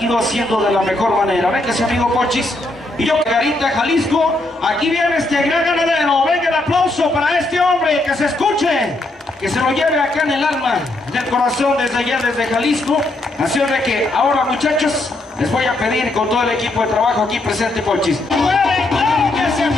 ido haciendo de la mejor manera. Venga ese amigo Pochis. Y yo, Garita, Jalisco, aquí viene este gran ganadero. Venga el aplauso para este hombre, que se escuche, que se lo lleve acá en el alma, del corazón, desde allá, desde Jalisco. Así de que ahora, muchachos, les voy a pedir con todo el equipo de trabajo aquí presente, Pochis. ¡Pueden, claro que se!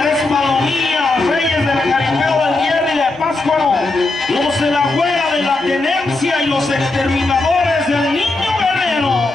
Tres los de la Huela de la Tenencia y los exterminadores del Niño Guerrero.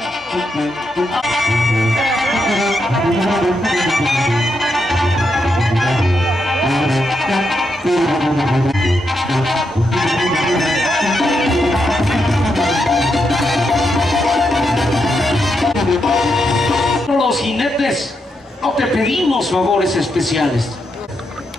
Los jinetes, no te pedimos favores especiales.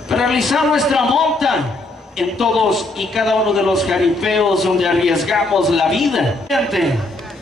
Realizar nuestra monta en todos y cada uno de los jaripeos donde arriesgamos la vida.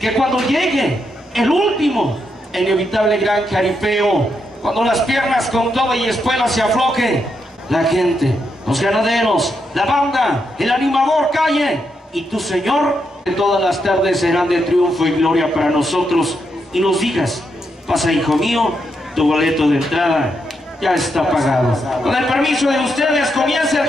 Que cuando llegue el último, inevitable gran jaripeo, cuando las piernas con toda y espuela se aflojen, la gente, los ganaderos, la banda, el animador calle y tu Señor, que todas las tardes serán de triunfo y gloria para nosotros y nos digas, pasa hijo mío, tu boleto de entrada ya está pagado. Con el permiso de ustedes comienza el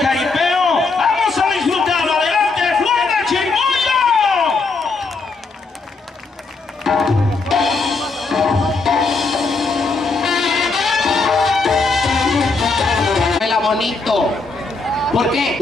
jaripeo. ¿Por qué?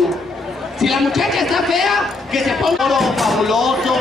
Si la muchacha está fea, que se ponga oro fabuloso.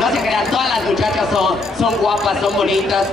No se crean, todas las muchachas son, son guapas, son bonitas.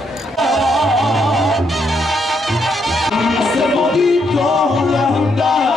Hace bonito la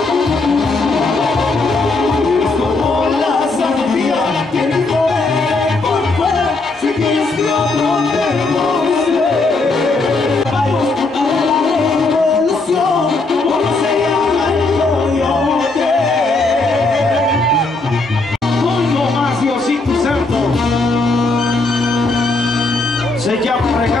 Se llama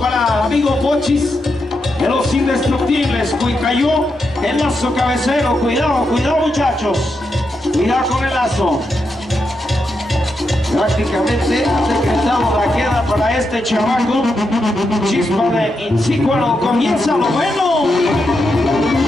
para amigo Pochis de los indestructibles, que cayó el lazo cabecero. Cuidado, cuidado muchachos. Cuidado con el lazo. Prácticamente ha decretado la queda para este chamaco. Chispa de Insícuaro. Comienza lo bueno.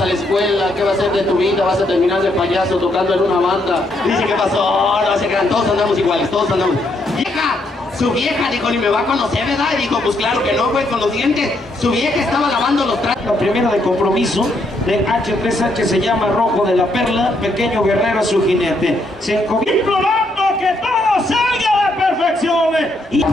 A la escuela, ¿qué va a ser de tu vida? Vas a terminar de payaso tocando en una banda. Dice, ¿qué pasó? No se crean, todos andamos iguales, todos andamos. ¡Vieja! Su vieja dijo, ni me va a conocer, ¿verdad? Y dijo, pues claro que no, pues con los dientes. Su vieja estaba lavando los trastes. La primera de compromiso de H3H se llama Rojo de la Perla, pequeño guerrero su jinete. Se implorando que todo salga de perfección. Y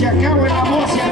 se acaba el amor, se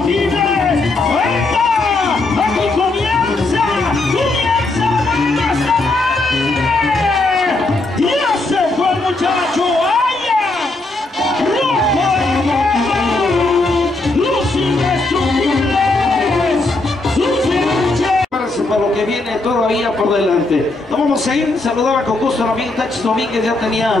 Domínguez, ya tenía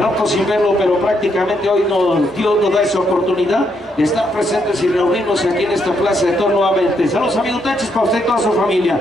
rato sin verlo, pero prácticamente hoy Dios nos da esa oportunidad de estar presentes y reunirnos aquí en esta plaza de todo nuevamente. Saludos amigo Tachis para usted y toda su familia.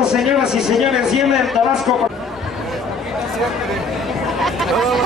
Señoras y señores, viene el Tabasco.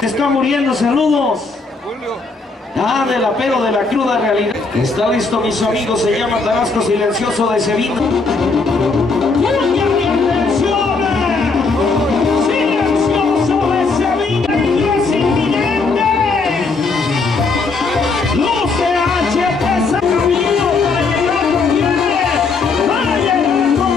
Está muriendo, saludos. Ah, del apego de la cruda realidad. Está listo, mis amigos, se llama Tabasco Silencioso de Sevilla.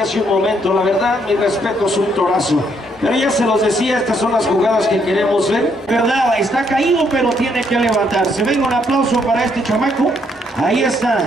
Decía hace un momento, la verdad, mi respeto es un torazo. Pero ya se los decía, estas son las jugadas que queremos ver. Verdad, está caído, pero tiene que levantarse. Venga, un aplauso para este chamaco. Ahí está.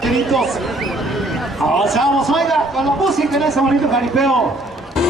Queridos, avanzamos, oiga, con la música en ese bonito jaripeo.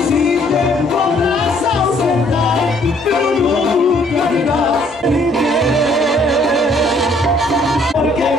Si te podrás ausentar, pero nunca dirás ni Porque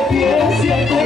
siempre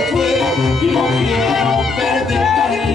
y no quiero perder.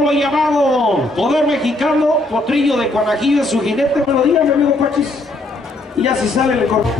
Lo llamado Poder Mexicano, Potrillo de Cuanajillo, su jinete. Lo diga, mi amigo Pachis. Y ya si sale le corto.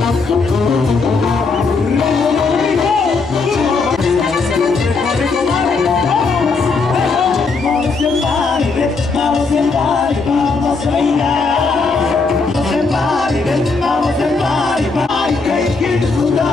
Vamos en baile, vamos baile, vamos a bailar Vamos en baile, vamos en baile, hay que disfrutar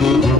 Se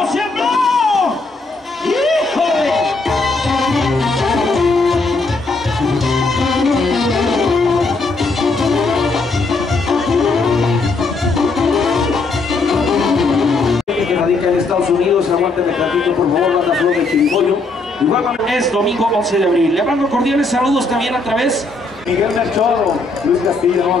Saludos también a través Miguel Melchor, Luis Castillo.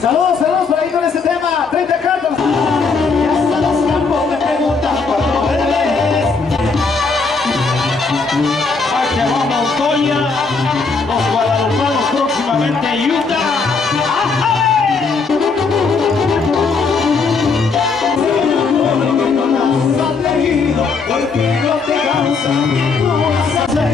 Saludos, saludos por ahí con este tema, 30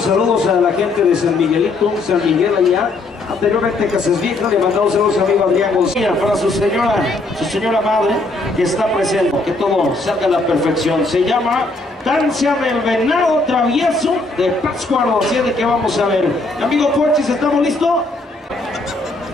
saludos a la gente de San Miguelito, San Miguel allá. Anteriormente Casas Viejas, le mandamos saludos a mi amigo Adrián González para su señora, su señora madre, que está presente, que todo salga a la perfección. Se llama Danza del Venado Travieso de Pátzcuaro, así es de que vamos a ver. Amigo Porchis, ¿estamos listos?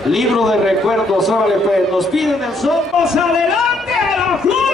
Libro de recuerdos, órale pues, nos piden el. ¡Vamos adelante a la flor!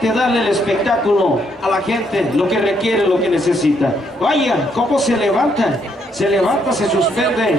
Prácticamente darle el espectáculo a la gente, lo que requiere, lo que necesita. Vaya, cómo se levanta, se levanta, se suspende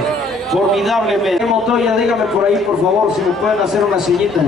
formidablemente. Montoya, dígame por ahí, por favor, si me pueden hacer una sillita.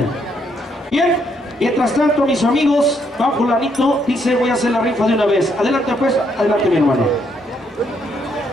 Bien, mientras tanto, mis amigos, va fulanito, dice, voy a hacer la rifa de una vez. Adelante pues, adelante mi hermano.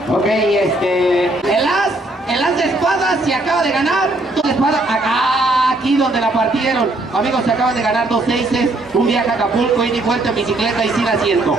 Ok, este. El as, el as de espadas se acaba de ganar. Dos espadas acá, aquí donde la partieron. Amigos, se acaban de ganar dos seises. Un viaje a Acapulco, ida y vuelta en bicicleta y sin asiento.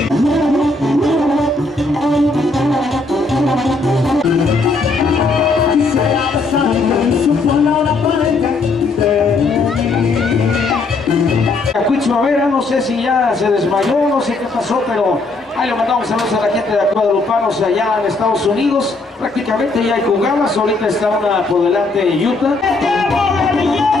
No sé si ya se desmayó, no sé qué pasó, pero ahí le mandamos saludos a la gente de Guadalupanos allá en Estados Unidos. Prácticamente ya hay jugadas, ahorita está una por delante de Utah.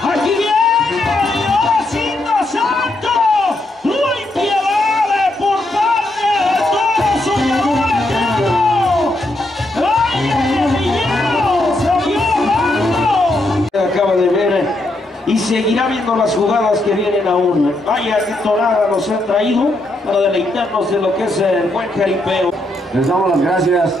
Vaya qué torada nos han traído para deleitarnos de lo que es el buen jaripeo. Les damos las gracias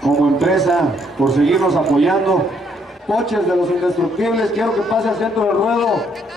como empresa por seguirnos apoyando. Coches de los indestructibles, quiero que pase al centro del ruedo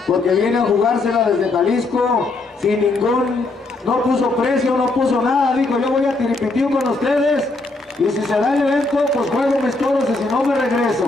porque viene a jugársela desde Jalisco sin ningún, no puso precio, no puso nada, dijo yo voy a tiripitío con ustedes y si se da el evento pues juego mis toros y si no me regreso.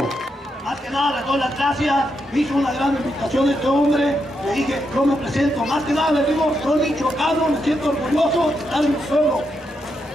Más que nada le doy las gracias, me hizo una gran invitación este hombre, le dije, yo me presento, más que nada le digo, soy michoacano, me siento orgulloso de estar en mi pueblo.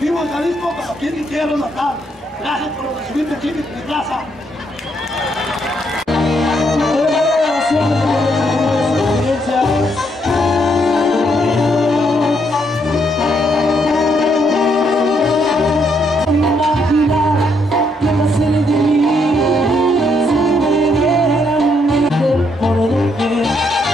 Vivo en Jalisco, pero aquí en mi tierra natal. Gracias por recibirme aquí en mi plaza.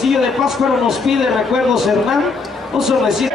Luisillo de Páscuaro nos pide recuerdos Hernán. Un sobrecito.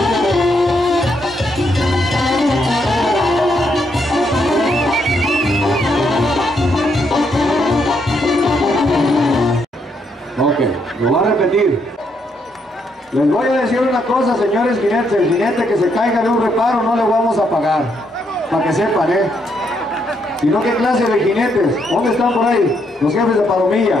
Sino qué clase de jinetes. ¿Dónde están por ahí? Los jefes de palomilla.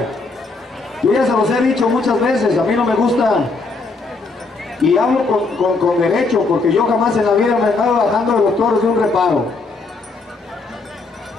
Yo ya se los he dicho muchas veces. A mí no me gusta. Y hablo con, con- con derecho, porque yo jamás en la vida me he estado bajando de los toros de un reparo.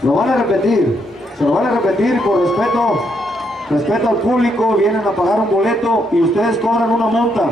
Lo van a repetir. Se lo van a repetir por respeto respeto al público, vienen a pagar un boleto y ustedes cobran una monta.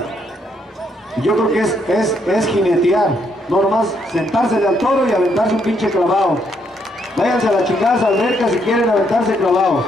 Yo creo que es, es, es jinetear, no nomás sentarse al toro y aventarse un pinche clavado. Váyanse a la chingada alberca si quieren aventarse clavados.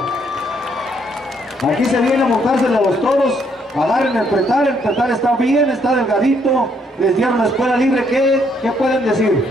Aquí se viene a montársele a los toros, agarren el pretal, el pretal está bien, está delgadito, les dieron la escuela libre, ¿qué, qué pueden decir?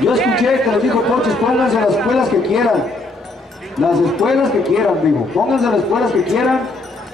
Yo escuché que les dijo Poches, pónganse las escuelas que quieran. Las escuelas que quieran, digo. Pónganse las escuelas que quieran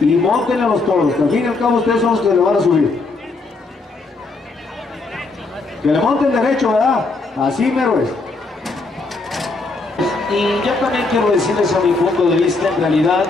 y monten a los toros. Que al fin y al cabo ustedes son los que le van a subir. Que le monten derecho, ¿verdad? Así mero es. Y yo también quiero decirles a mi punto de vista, en realidad,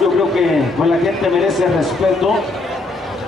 yo creo que pues, la gente merece respeto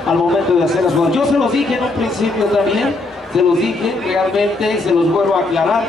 al momento de hacer las cosas. Yo se los dije en un principio también, se los dije realmente, se los vuelvo a aclarar.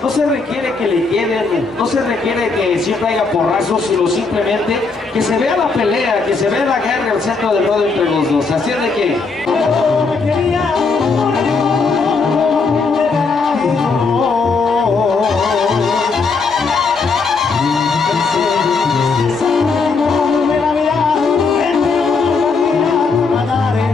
No se requiere que le queden, no se requiere que siempre haya porrazos, sino simplemente que se vea la pelea, que se vea la guerra, el centro del ruedo entre los dos. Así es de que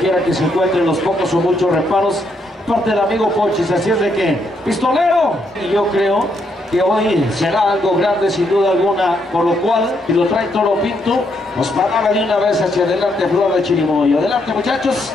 quiera que se encuentren los pocos o muchos reparos, parte del amigo Pochis, así es de que, pistolero, y yo creo que hoy será algo grande sin duda alguna, por lo cual, si lo trae Toro Pinto, nos paraba de una vez hacia adelante Flor de Chirimoyo. Adelante muchachos,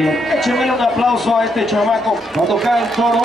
bien. Échenme un aplauso a este chamaco cuando cae el toro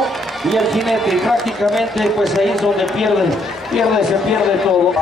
y el jinete. Prácticamente, pues ahí es donde pierde, pierde, se pierde todo.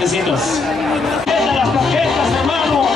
Vecinos. ¡Venga las tarjetas, hermano!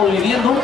Estamos viviendo.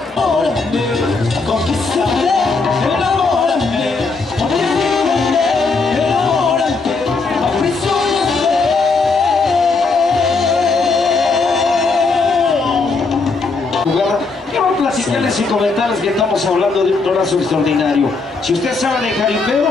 Quiero platicarles y comentarles que estamos hablando de un torazo extraordinario. Si usted sabe de jaripeo,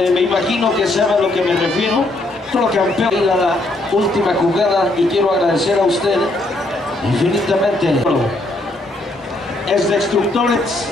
eh, me imagino que sabe a lo que me refiero. Campeón en la última jugada y quiero agradecer a usted infinitamente. Es de Destructores,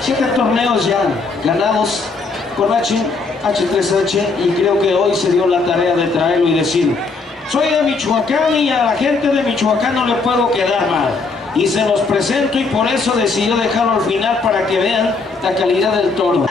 siete torneos ya ganados con H, H3H y creo que hoy se dio la tarea de traerlo y decir, soy de Michoacán y a la gente de Michoacán no le puedo quedar mal. Y se los presento y por eso decidió dejarlo al final para que vean la calidad del toro.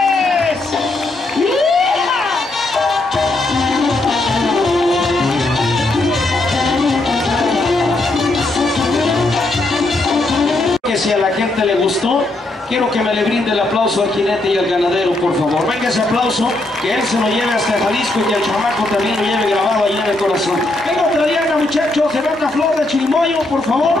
Si a la gente le gustó, Quiero que me le brinde el aplauso al jinete y al ganadero, por favor. Venga ese aplauso, que él se lo lleve hasta Jalisco y que el chamaco también lo lleve grabado ahí en el corazón. Venga otra diana, muchachos, se una flor de chirimoyo, por favor.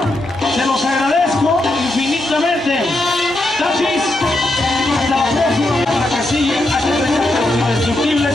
Se los agradezco infinitamente. Tachis, hasta la próxima, para que hasta indestructibles,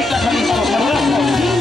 hasta Jalisco.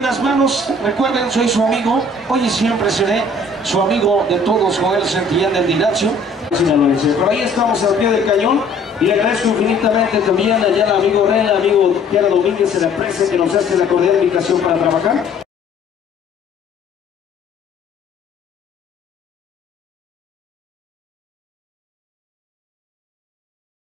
Las manos, recuerden, soy su amigo, hoy y siempre seré su amigo de todos, Joel Santillán del. Sinaloense. Pero ahí estamos al pie del cañón y le agradezco infinitamente también allá al amigo Ren, al amigo Kiara Domínguez en la empresa que nos hace la cordial invitación para trabajar.